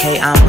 okay, I'm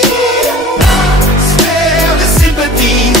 The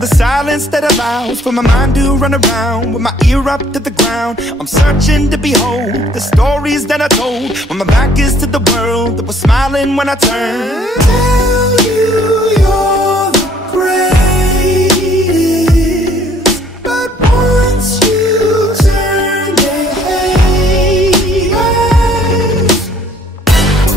The silence that allows for my mind to run around with my ear up to the ground. I'm searching to behold the stories that I told when my back is to the world that was smiling when I turned. Tell you you're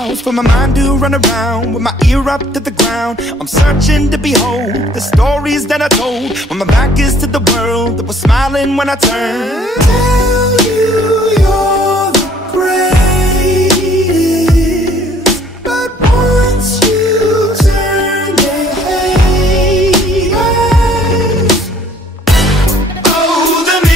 For my mind to run around with my ear up to the ground. I'm searching to behold the stories that I told when my back is to the world that was smiling when I turned. Tell you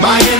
My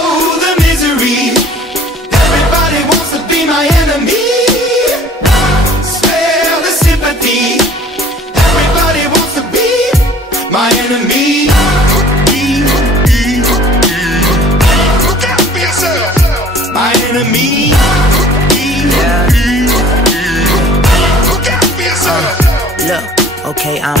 Okay, I'm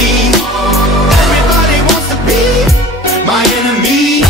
Everybody wants to be my enemy.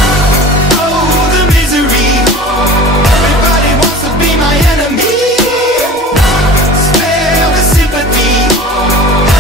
Oh, the misery. Everybody wants to be my enemy. Spare the sympathy.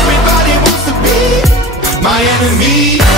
Everybody wants to be my enemy.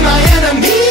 my enemy.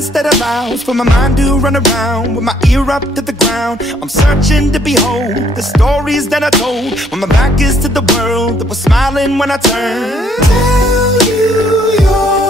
Silence that allows for my mind to run around with my ear up to the ground. I'm searching to behold the stories that I told when my back is to the world that was smiling when I turned. Tell you you're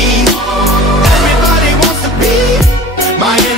Everybody wants to be my enemy.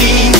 be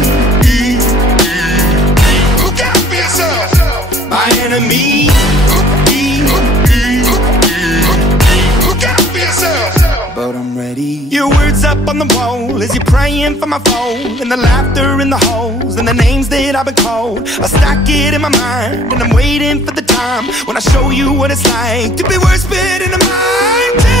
time when I show you what it's like to be worse fit in a mind.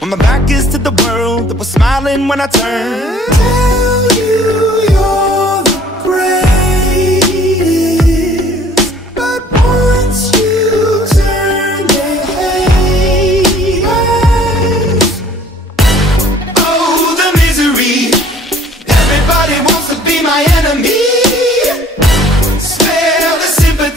When my back is to the world that was smiling when I turned.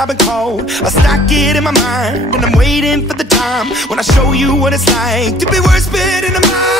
I've been called. I stack it in my mind, and I'm waiting for the time when I show you what it's like to be worth in a mind.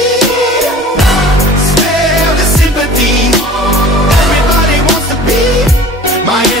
My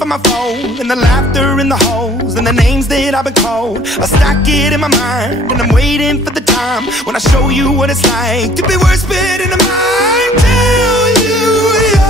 for my phone, and the laughter in the halls, and the names that I've been called. I stack it in my mind, and I'm waiting for the time when I show you what it's like to be worth spitting a mind. Tell you you're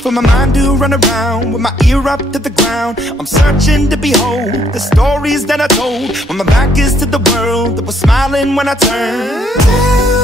For my mind to run around with my ear up to the ground. I'm searching to behold the stories that I told when my back is to the world that was smiling when I turned.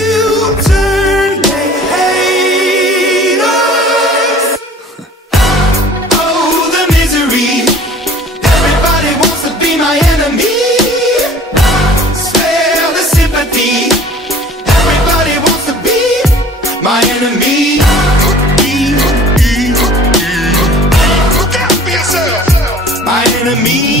My enemy.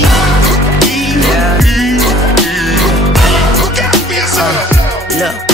Look out for yourself. Look.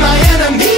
my enemy.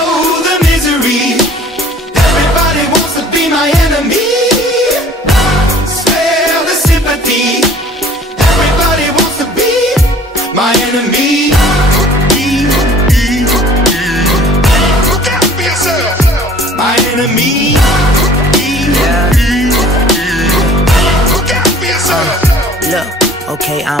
I'm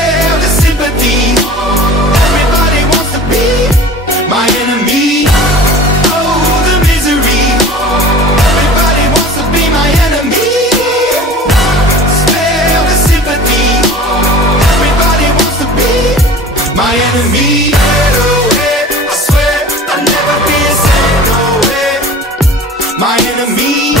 My enemy. No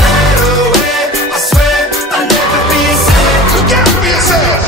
way, I swear I'll never be a saint. Look out for yourself.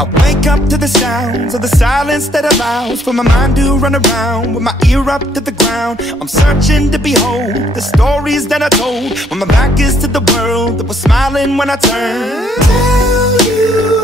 I wake up to the sounds of the silence that allows for my mind to run around with my ear up to the ground. I'm searching to behold the stories that I told when my back is to the world that was smiling when I turned. Tell you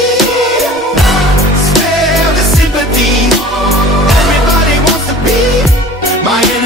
My enemy.